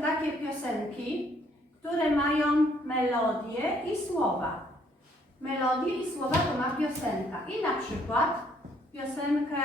takie piosenki, które mają melodię i słowa. Melodię i słowa to ma piosenka. I na przykład piosenkę,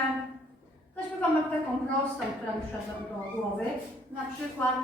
zaśpiewam taką prostą, która mi przyszła do głowy. Na przykład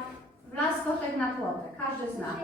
Blaskotek na płotek. Każdy zna.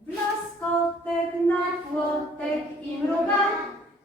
Blaskotek na płotek i mruga,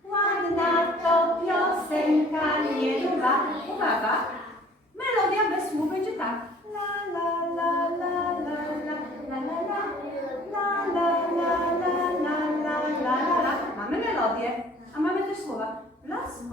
ładna to piosenka niedługa. Uwaga,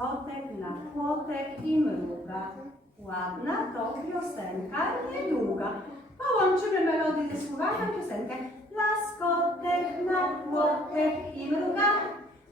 Blaskotek na płotek i mruga, ładna to piosenka niedługa. Połączymy melodię ze słowami piosenkę. Laskotek na płotek i mruga,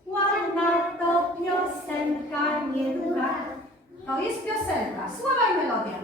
ładna to piosenka niedługa. To jest piosenka, słowa i melodia.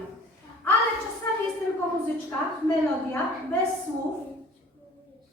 Ale czasami jest tylko muzyczka, melodia, bez słów.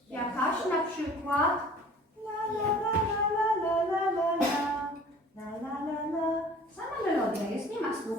Jakaś na przykład la la la la la la la la la la la la Sama melodia jest, nie ma słów.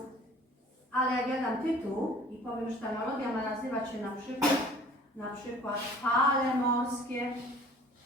Ale jak ja dam tytuł i powiem, że ta melodia ma nazywać się na przykład, na przykład fale morskie,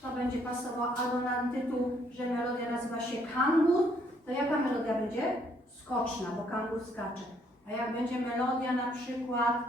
to będzie pasowało albo na tytuł, że melodia nazywa się kangur, to jaka melodia będzie? Skoczna, bo kangur skacze. A jak będzie melodia na przykład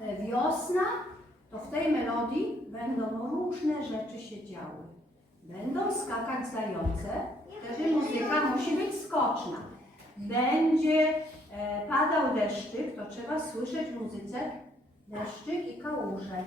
e, wiosna, to w tej melodii będą różne rzeczy się działy. Będą skakać zające, wtedy muzyka musi być skoczna. Będzie e, padał deszczyk, to trzeba słyszeć w muzyce deszczyk i kałuże.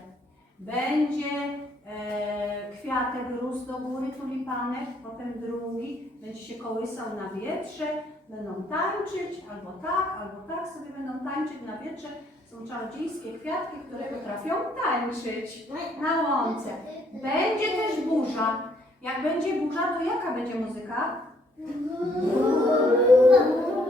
Będzie e, kwiatek rósł do góry, tulipanek, potem drugi będzie się kołysał na wietrze, będą tańczyć albo tak, albo tak sobie będą tańczyć na wietrze. Są czarodziejskie kwiatki, które potrafią tańczyć na łące. Będzie też burza. Jak będzie burza, to jaka będzie muzyka?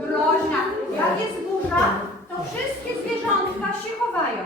Groźna. Jak jest burza, to wszystkie zwierzątka się chowają.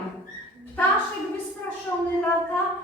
Ptaszek wystraszony lata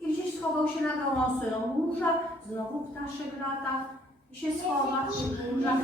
i gdzieś schował się na gałązce. No burza, znowu ptaszek lata i się schowa. Burza.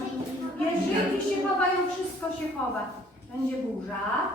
Jeżyki się chowają, wszystko się chowa. Będzie burza.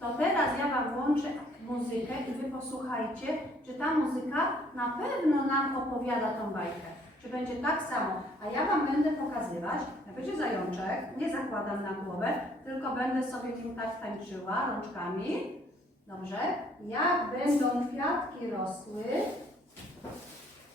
To teraz ja Wam włączę muzykę i Wy posłuchajcie, czy ta muzyka na pewno nam opowiada tą bajkę. Czy będzie tak samo. A ja Wam będę pokazywać, jak będzie zajączek, nie zakładam na głowę, tylko będę sobie tu tak tańczyła rączkami. Dobrze? Jak będą kwiatki rosły,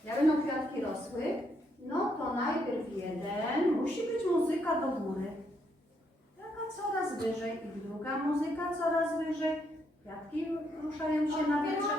jak będą kwiatki rosły, no to najpierw jeden, musi być muzyka do góry. Coraz wyżej i druga muzyka coraz wyżej. Kwiatki ruszają się na wietrze.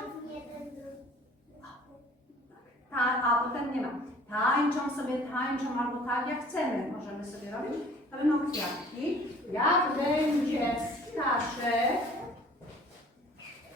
Ta, a potem nie ma. Tańczą sobie, tańczą albo tak jak chcemy. Możemy sobie robić. To będą kwiatki. Jak będzie ptaszek,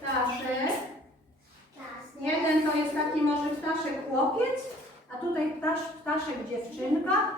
ptaszek, jeden to jest taki może ptaszek chłopiec, a tutaj ptasz, ptaszek dziewczynka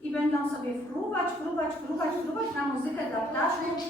i będą sobie fruwać, fruwać, fruwać, fruwać na muzykę dla ptaszków.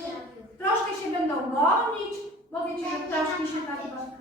Troszkę się będą gonić, bo wiecie, że ptaszki się tak,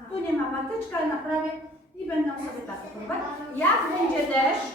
tu nie ma patyczka, ale na prawie i będą sobie tak fruwać. Jak będzie deszcz,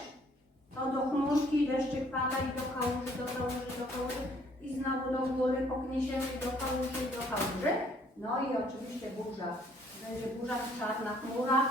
to do chmurki deszczyk pada i do kałuży, do kałuży, do kałuży i znowu do góry poknie się do kałuży, do kałuży. No i oczywiście burza. Będzie burza, czarna chmura,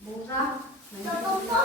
burza. Będzie To to.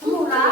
Chmura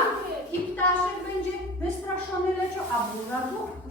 i ptaszek będzie wystraszony leciał, a burza tu.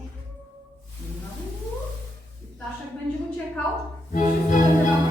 Staszek będzie uciekał. Wszystko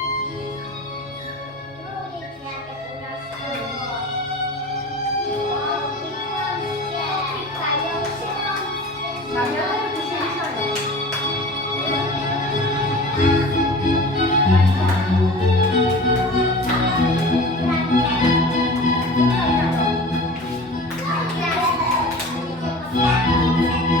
you.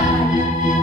Música